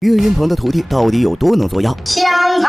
岳云鹏的徒弟到底有多能作妖？香菜，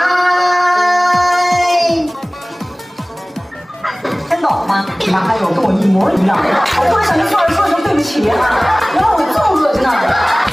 真倒吗？你还有跟我一模一样，我突然想跟做人说一声对不起啊！你让我这么恶心呢？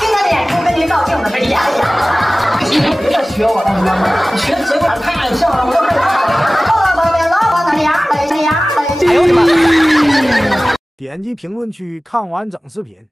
今天的演出跟您道歉了，没呀呀！别再学我了，你知道吗？你学的结果太像了，我要被打了！老板，老板，哪呀？哪呀？哎呦我的妈！点击评论区看完整视频。